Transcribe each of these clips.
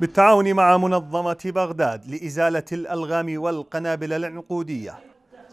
بالتعاون مع منظمة بغداد لإزالة الألغام والقنابل العنقودية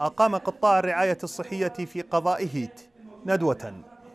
أقام قطاع الرعاية الصحية في قضاء هيت ندوة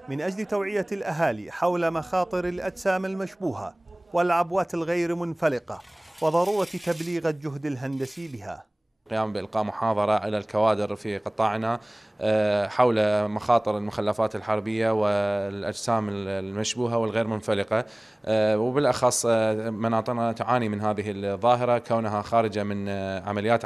من أجل توعية الأهالي حول مخاطر الأجسام المشبوهة والعبوات الغير منفلقة وضرورة تبليغ الجهد الهندسي بها. قيام بإلقاء محاضرة إلى الكوادر في قطاعنا آه، حول مخاطر المخلفات الحربية والأجسام المشبوهة والغير منفلقة. آه، وبالأخص آه، مناطقنا تعاني من هذه الظاهرة كونها خارجة من عمليات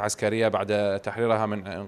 عسكرية بعد تحريرها من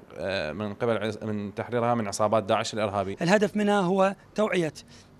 من قبل من تحريرها من عصابات داعش الإرهابي. الهدف منها هو توعية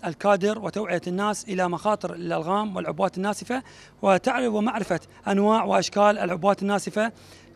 الكادر وتوعية الناس إلى مخاطر الألغام والعبوات الناسفة وتعرف ومعرفة أنواع وأشكال العبوات الناسفة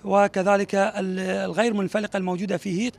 وكذلك الغير منفلقة الموجودة في هيت.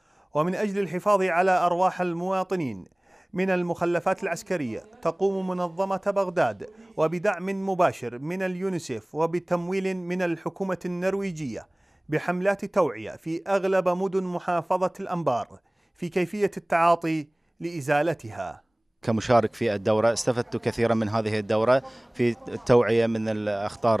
ومن أجل الحفاظ على أرواح المواطنين من المخلفات العسكرية تقوم منظمة بغداد وبدعم مباشر من اليونيسيف وبتمويل من الحكومة النرويجية بحملات توعية في أغلب مدن محافظة الأنبار في كيفية التعاطي لإزالتها. كمشارك في الدورة. استفدت كثيرا من هذه الدورة في التوعية من الأخطار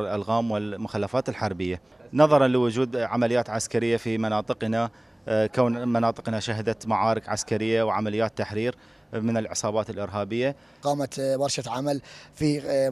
الألغام والمخلفات الحربية. نظرا لوجود عمليات عسكرية في مناطقنا آه، كون مناطقنا شهدت معارك عسكرية وعمليات تحرير من العصابات الإرهابية. قامت ورشة عمل في آه،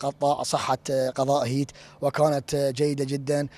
قطاع صحة آه، قضاء هيت وكانت جيدة جدا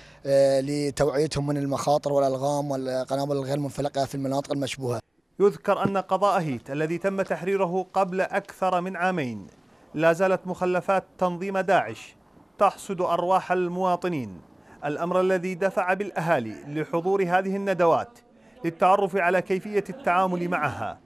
لتوعيتهم من المخاطر والألغام والقنابل الغير منفلقة في المناطق المشبوهة. يذكر أن قضاء هيت الذي تم تحريره قبل أكثر من عامين لا زالت مخلفات تنظيم داعش تحصد أرواح المواطنين. الأمر الذي دفع بالأهالي لحضور هذه الندوات للتعرف على كيفية التعامل معها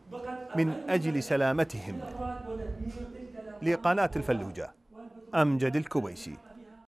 من أجل سلامتهم. لقناة الفلوجة أمجد الكويسي.